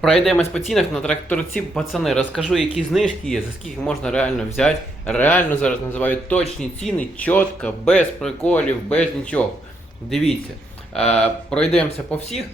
Пройдемось по цінах на тракторці, пацани, розкажу, які знижки є, за скільки можна реально взяти. Реально зараз називають точні ціни, чітко, без приколів, без нічого. Дивіться, е, пройдемося по всіх.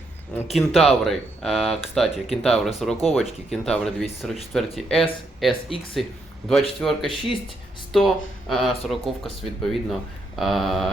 Кентаври, е, кстати, кентаври 40 кентаври 244 S, SX, 24 6, 100, е, 40 відповідно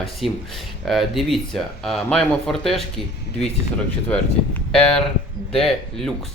е, 7. Е, Дивіться, маємо фортешки 244 RD Lux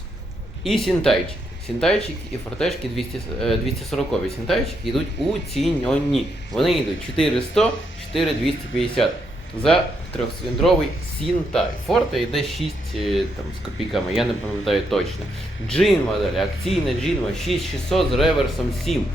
і сінтайчики. Сінтайчики і фортешки 200, е, 240 сінтайчики йдуть у уціньоні. Вони йдуть 400, 4250 за трьохциліндровий сінтай. Форте йде 6 е, там, з копійками, я не пам'ятаю точно. Джин модель, акційна джинма 6600 з реверсом 7.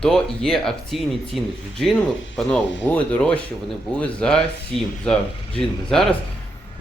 То є акційні ціни. Джинми, панове, були дорожчі, вони були за 7. Завжди джинми. Зараз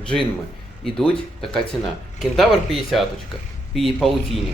джинми ідуть така ціна. Кентавр 50 паутіні.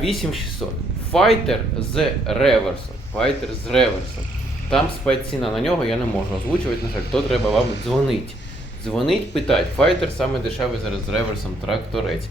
8600. Файтер з реверсом. Файтер з реверсом. Там спецціна на нього я не можу озвучувати, на жаль, то треба вам дзвонить. Дзвонить, питать. Файтер саме дешевий зараз з реверсом тракторець.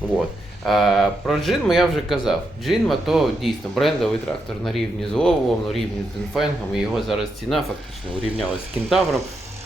Вот. А, про Джинма я вже казав. Джинма то дійсно брендовий трактор на рівні з Овом, на рівні з Динфенгом, і його зараз ціна фактично урівнялася з кентавром,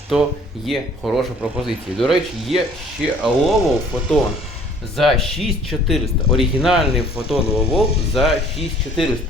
то є хороша пропозиція. До речі, є ще Ловол фотон за 6400. Оригінальний фотон Ловол за 6400.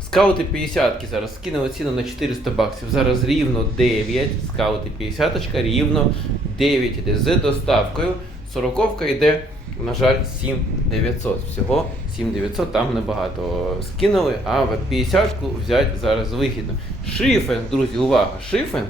Скаути 50 зараз скинули ціну на 400 баксів. Зараз рівно 9. Скаути 50 рівно 9 іде з доставкою. Сороковка йде, на жаль, 7900. Всього 7900, там небагато скинули, а в 50 взяти зараз вигідно. Шифен, друзі, увага! Шифен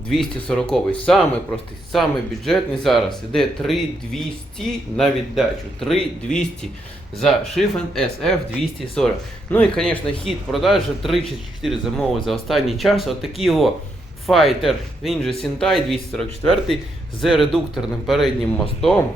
240 самий простий, самий бюджетний зараз. Іде 3200 на віддачу. 3200 за Шифен SF 240. Ну і, звісно, хід продажі 3 чи 4 замови за останній час. Отакий його Fighter, він же Сінтай 244 з редукторним переднім мостом.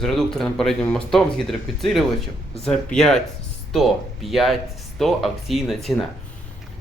З редукторним переднім мостом, з гідропідсилювачем за 5100. 5100 акційна ціна.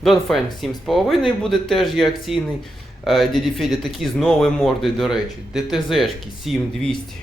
Донфенг 7,5 буде теж є акційний. Е, Дяді Федя такі з новою мордою, до речі. ДТЗшки 7200,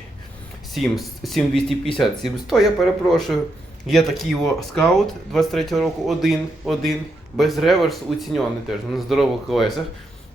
7, 7250, 7100, я перепрошую. Є такий о, скаут 23-го року, один, один, без реверс, уцінений теж на здорових колесах.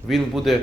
Він буде,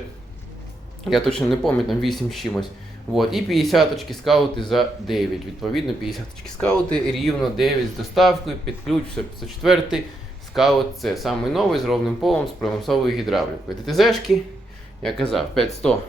я точно не пам'ятаю, 8 з чимось. Вот. І 50 очки скаути за 9. Відповідно, 50 очки скаути рівно 9 з доставкою, під ключ, все 504. Скаут це самий новий з ровним полом, з примусовою гідравлікою. ДТЗшки, я казав, 5100,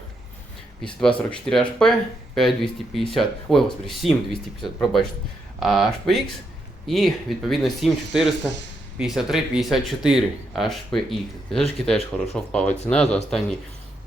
5244 HP, 5250, ой, господи, 7250, пробачте, HPX і відповідно 7400, 53, 54 HPX. ДТЗшки теж хорошо впала ціна за останні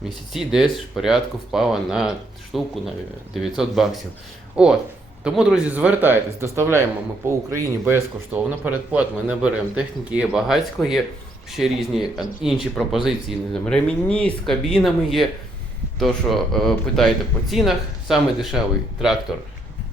місяці, десь в порядку впала на штуку на 900 баксів. От. Тому, друзі, звертайтесь, доставляємо ми по Україні безкоштовно. Передплат ми не беремо. Техніки є багатько, є ще різні е, інші пропозиції. Ремінні з кабінами є. То, що е, питаєте по цінах, саме дешевий трактор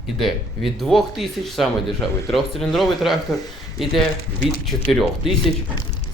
іде від 2000, саме дешевий трьохциліндровий трактор іде від 4000.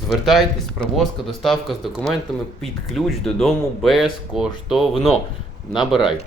Звертайтесь, провозка, доставка з документами під ключ додому безкоштовно. Набирайте.